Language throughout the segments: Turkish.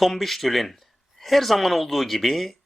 Tombiş Tülin her zaman olduğu gibi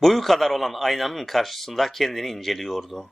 boyu kadar olan aynanın karşısında kendini inceliyordu.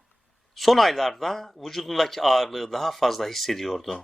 Son aylarda vücudundaki ağırlığı daha fazla hissediyordu.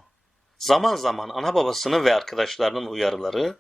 Zaman zaman ana babasını ve arkadaşlarının uyarıları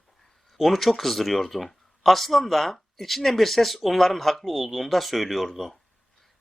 onu çok kızdırıyordu. Aslında içinden bir ses onların haklı olduğunu da söylüyordu.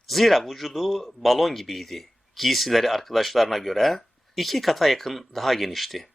Zira vücudu balon gibiydi. Giysileri arkadaşlarına göre iki kata yakın daha genişti.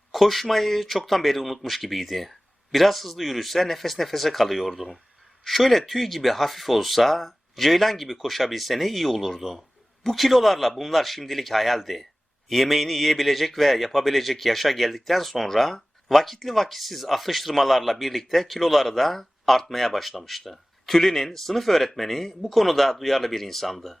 Koşmayı çoktan beri unutmuş gibiydi. Biraz hızlı yürüse nefes nefese kalıyordu. Şöyle tüy gibi hafif olsa, ceylan gibi koşabilse ne iyi olurdu. Bu kilolarla bunlar şimdilik hayaldi. Yemeğini yiyebilecek ve yapabilecek yaşa geldikten sonra vakitli vakitsiz atıştırmalarla birlikte kiloları da artmaya başlamıştı. Tülin'in sınıf öğretmeni bu konuda duyarlı bir insandı.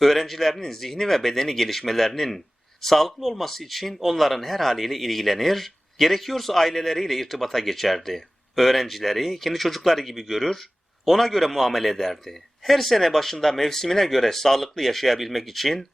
Öğrencilerinin zihni ve bedeni gelişmelerinin sağlıklı olması için onların her haliyle ilgilenir, gerekiyorsa aileleriyle irtibata geçerdi. Öğrencileri kendi çocukları gibi görür, ona göre muamele ederdi. Her sene başında mevsimine göre sağlıklı yaşayabilmek için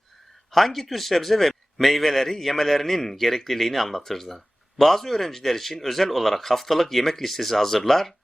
hangi tür sebze ve meyveleri yemelerinin gerekliliğini anlatırdı. Bazı öğrenciler için özel olarak haftalık yemek listesi hazırlar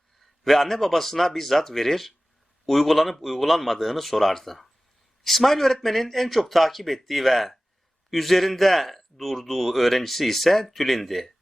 ve anne babasına bizzat verir, uygulanıp uygulanmadığını sorardı. İsmail öğretmenin en çok takip ettiği ve üzerinde durduğu öğrencisi ise Tülin'di.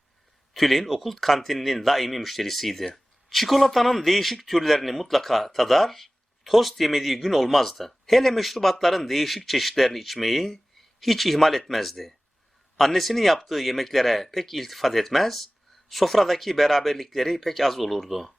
Tülin okul kantininin daimi müşterisiydi. Çikolatanın değişik türlerini mutlaka tadar, tost yemediği gün olmazdı. Hele meşrubatların değişik çeşitlerini içmeyi hiç ihmal etmezdi. Annesinin yaptığı yemeklere pek iltifat etmez, sofradaki beraberlikleri pek az olurdu.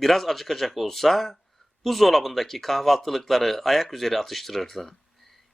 Biraz acıkacak olsa buzdolabındaki kahvaltılıkları ayak üzeri atıştırırdı.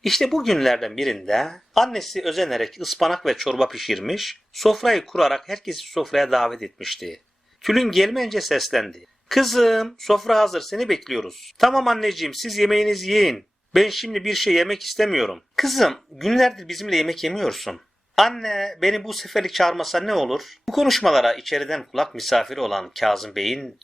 İşte bu günlerden birinde annesi özenerek ıspanak ve çorba pişirmiş, sofrayı kurarak herkesi sofraya davet etmişti. Tülün gelmeyince seslendi. Kızım sofra hazır seni bekliyoruz. Tamam anneciğim siz yemeğinizi yiyin. Ben şimdi bir şey yemek istemiyorum. Kızım günlerdir bizimle yemek yemiyorsun. Anne beni bu seferlik çağırmasa ne olur? Bu konuşmalara içeriden kulak misafiri olan Kazım Bey'in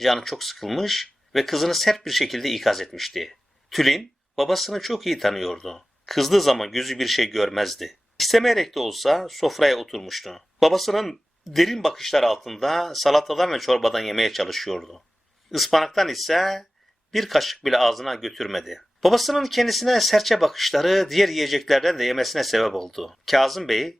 canı çok sıkılmış ve kızını sert bir şekilde ikaz etmişti. Tülin babasını çok iyi tanıyordu. Kızdığı zaman gözü bir şey görmezdi. İstemeyerek de olsa sofraya oturmuştu. Babasının derin bakışlar altında salatadan ve çorbadan yemeye çalışıyordu. Ispanaktan ise bir kaşık bile ağzına götürmedi. Babasının kendisine serçe bakışları diğer yiyeceklerden de yemesine sebep oldu. Kazım Bey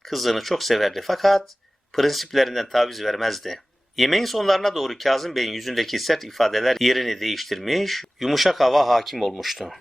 kızını çok severdi fakat prensiplerinden taviz vermezdi. Yemeğin sonlarına doğru Kazım Bey'in yüzündeki sert ifadeler yerini değiştirmiş, yumuşak hava hakim olmuştu.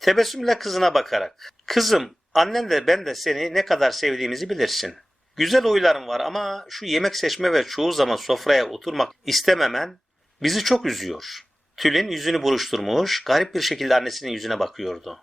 Tebessümle kızına bakarak, ''Kızım, annen de ben de seni ne kadar sevdiğimizi bilirsin. Güzel huyların var ama şu yemek seçme ve çoğu zaman sofraya oturmak istememen bizi çok üzüyor.'' Tülin yüzünü buruşturmuş, garip bir şekilde annesinin yüzüne bakıyordu.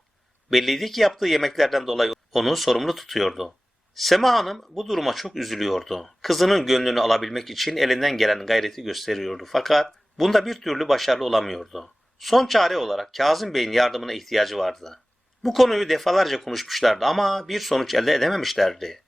Belliydi ki yaptığı yemeklerden dolayı onu sorumlu tutuyordu. Sema Hanım bu duruma çok üzülüyordu. Kızının gönlünü alabilmek için elinden gelen gayreti gösteriyordu fakat bunda bir türlü başarılı olamıyordu. Son çare olarak Kazım Bey'in yardımına ihtiyacı vardı. Bu konuyu defalarca konuşmuşlardı ama bir sonuç elde edememişlerdi.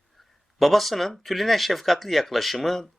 Babasının Tülin'e şefkatli yaklaşımı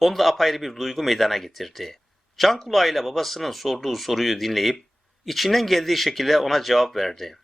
onda apayrı bir duygu meydana getirdi. Can kulağıyla babasının sorduğu soruyu dinleyip içinden geldiği şekilde ona cevap verdi.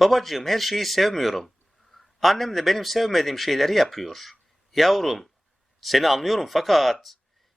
Babacığım her şeyi sevmiyorum. Annem de benim sevmediğim şeyleri yapıyor. Yavrum, seni anlıyorum fakat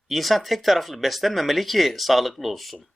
insan tek taraflı beslenmemeli ki sağlıklı olsun.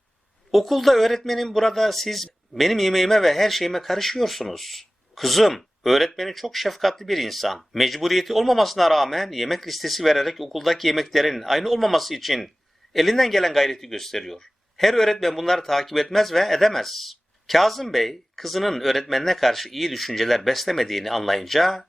Okulda öğretmenim burada siz benim yemeğime ve her şeyime karışıyorsunuz. Kızım, öğretmenin çok şefkatli bir insan. Mecburiyeti olmamasına rağmen yemek listesi vererek okuldaki yemeklerin aynı olmaması için elinden gelen gayreti gösteriyor. Her öğretmen bunları takip etmez ve edemez. Kazım Bey kızının öğretmenine karşı iyi düşünceler beslemediğini anlayınca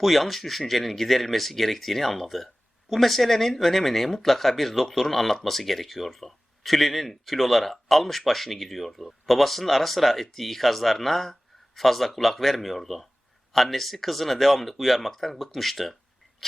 bu yanlış düşüncenin giderilmesi gerektiğini anladı. Bu meselenin önemini mutlaka bir doktorun anlatması gerekiyordu. Tülin'in kiloları almış başını gidiyordu. Babasının ara sıra ettiği ikazlarına fazla kulak vermiyordu. Annesi kızını devamlı uyarmaktan bıkmıştı.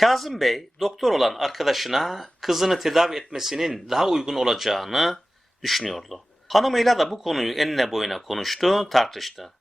Kazım Bey doktor olan arkadaşına kızını tedavi etmesinin daha uygun olacağını düşünüyordu. Hanımıyla da bu konuyu enine boyuna konuştu, tartıştı.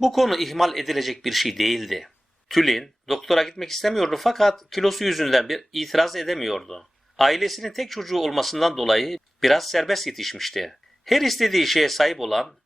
Bu konu ihmal edilecek bir şey değildi. Tülin doktora gitmek istemiyordu fakat kilosu yüzünden bir itiraz edemiyordu. Ailesinin tek çocuğu olmasından dolayı biraz serbest yetişmişti. Her istediği şeye sahip olan,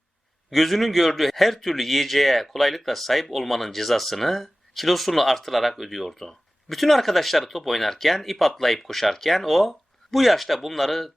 gözünün gördüğü her türlü yiyeceğe kolaylıkla sahip olmanın cezasını kilosunu artırarak ödüyordu. Bütün arkadaşları top oynarken, ip atlayıp koşarken o bu yaşta bunları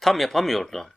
tam yapamıyordu.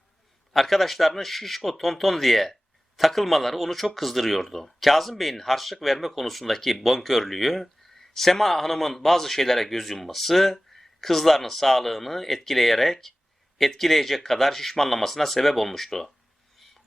Arkadaşlarının şişko tonton diye takılmaları onu çok kızdırıyordu. Kazım Bey'in harçlık verme konusundaki bonkörlüğü, Sema Hanım'ın bazı şeylere göz yumması, kızlarının sağlığını etkileyerek etkileyecek kadar şişmanlamasına sebep olmuştu.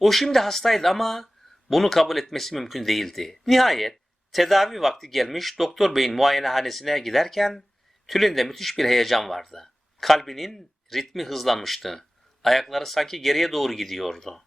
O şimdi hastaydı ama bunu kabul etmesi mümkün değildi. Nihayet tedavi vakti gelmiş doktor beyin muayenehanesine giderken Tülin'de müthiş bir heyecan vardı. Kalbinin ritmi hızlanmıştı. Ayakları sanki geriye doğru gidiyordu.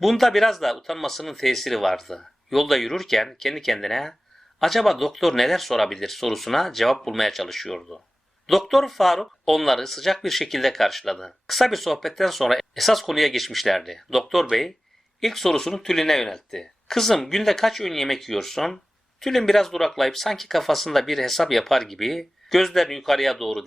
Bunda biraz da utanmasının tesiri vardı. Yolda yürürken kendi kendine acaba doktor neler sorabilir sorusuna cevap bulmaya çalışıyordu. Doktor Faruk onları sıcak bir şekilde karşıladı. Kısa bir sohbetten sonra esas konuya geçmişlerdi. Doktor Bey ilk sorusunu Tülin'e yöneltti. Kızım günde kaç öğün yemek yiyorsun? Tülin biraz duraklayıp sanki kafasında bir hesap yapar gibi gözlerini yukarıya doğru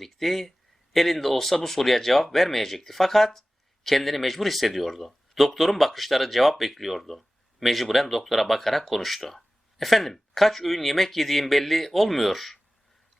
dikti. Elinde olsa bu soruya cevap vermeyecekti fakat kendini mecbur hissediyordu. Doktorun bakışları cevap bekliyordu. Mecburen doktora bakarak konuştu. Efendim kaç öğün yemek yediğim belli olmuyor.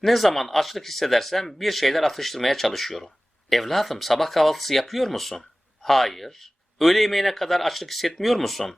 Ne zaman açlık hissedersem bir şeyler atıştırmaya çalışıyorum. Evladım sabah kahvaltısı yapıyor musun? Hayır. Öğle yemeğine kadar açlık hissetmiyor musun?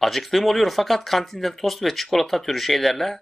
Acıktığım oluyor fakat kantinden tost ve çikolata türü şeylerle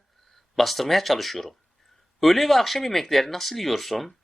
bastırmaya çalışıyorum. Öğle ve akşam yemekleri nasıl yiyorsun?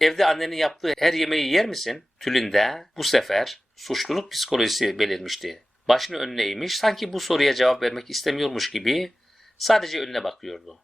Evde annenin yaptığı her yemeği yer misin? Tülünde bu sefer suçluluk psikolojisi belirmişti. Başını önüne eğmiş sanki bu soruya cevap vermek istemiyormuş gibi sadece önüne bakıyordu.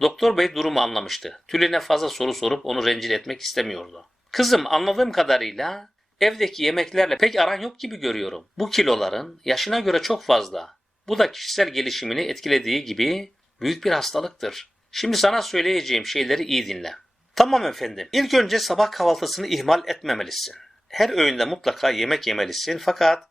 Doktor bey durumu anlamıştı. Tülin'e fazla soru sorup onu rencide etmek istemiyordu. Kızım anladığım kadarıyla evdeki yemeklerle pek aran yok gibi görüyorum. Bu kiloların yaşına göre çok fazla. Bu da kişisel gelişimini etkilediği gibi büyük bir hastalıktır. Şimdi sana söyleyeceğim şeyleri iyi dinle. Tamam efendim. İlk önce sabah kahvaltısını ihmal etmemelisin. Her öğünde mutlaka yemek yemelisin fakat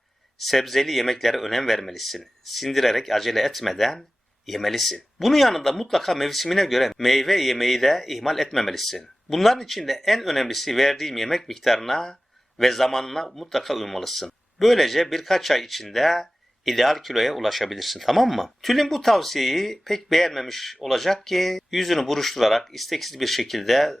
sebzeli yemeklere önem vermelisin. Sindirerek acele etmeden yemelisin. Bunun yanında mutlaka mevsimine göre meyve yemeği de ihmal etmemelisin. Bunların içinde en önemlisi verdiğim yemek miktarına ve zamanına mutlaka uymalısın. Böylece birkaç ay içinde ideal kiloya ulaşabilirsin tamam mı? Tülin bu tavsiyeyi pek beğenmemiş olacak ki yüzünü buruşturarak isteksiz bir şekilde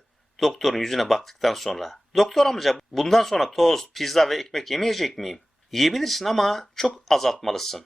doktorun yüzüne baktıktan sonra Doktor amca bundan sonra tost, pizza ve ekmek yemeyecek miyim? Yiyebilirsin ama çok azaltmalısın.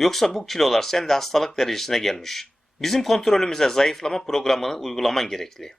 Yoksa bu kilolar sende hastalık derecesine gelmiş. Bizim kontrolümüze zayıflama programını uygulaman gerekli.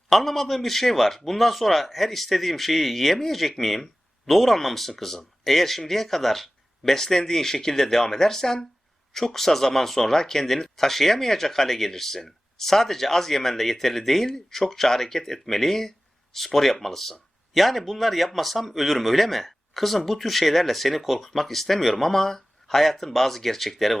Anlamadığım bir şey var. Bundan sonra her istediğim şeyi yiyemeyecek miyim? Doğru anlamışsın kızım. Eğer şimdiye kadar beslendiğin şekilde devam edersen çok kısa zaman sonra kendini taşıyamayacak hale gelirsin. Sadece az yemen de yeterli değil, çokça hareket etmeli, spor yapmalısın. Yani bunları yapmasam ölürüm öyle mi? Kızım bu tür şeylerle seni korkutmak istemiyorum ama hayatın bazı gerçekleri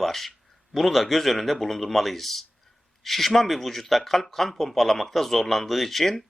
var. Bunu da göz önünde bulundurmalıyız. Şişman bir vücutta kalp kan pompalamakta zorlandığı için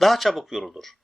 daha çabuk yorulur.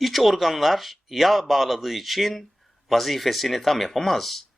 İç organlar yağ bağladığı için vazifesini tam yapamaz.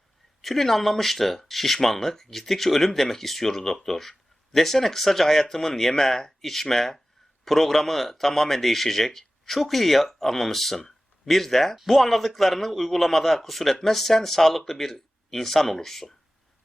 Tülin anlamıştı. Şişmanlık gittikçe ölüm demek istiyordu doktor. Desene kısaca hayatımın yeme, içme, programı tamamen değişecek. Çok iyi anlamışsın. Bir de bu anladıklarını uygulamada kusur etmezsen sağlıklı bir insan olursun.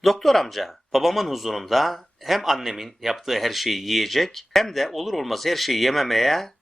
Doktor amca, babamın huzurunda hem annemin yaptığı her şeyi yiyecek hem de olur olmaz her şeyi yememeye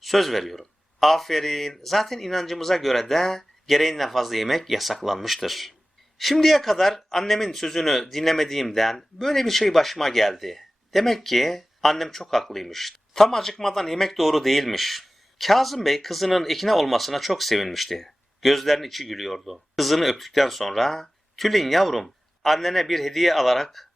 söz veriyorum. Aferin. Zaten inancımıza göre de gereğinden fazla yemek yasaklanmıştır. Şimdiye kadar annemin sözünü dinlemediğimden böyle bir şey başıma geldi. Demek ki annem çok haklıymış. Tam acıkmadan yemek doğru değilmiş. Kazım Bey kızının ikna olmasına çok sevinmişti. Gözlerinin içi gülüyordu. Kızını öptükten sonra Tülin yavrum annene bir hediye alarak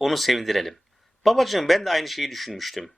onu sevindirelim. Babacığım ben de aynı şeyi düşünmüştüm.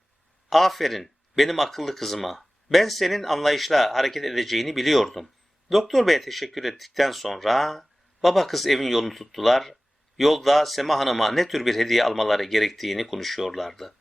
Aferin benim akıllı kızıma. Ben senin anlayışla hareket edeceğini biliyordum. Doktor Bey'e teşekkür ettikten sonra baba kız evin yolunu tuttular. Yolda Sema Hanım'a ne tür bir hediye almaları gerektiğini konuşuyorlardı.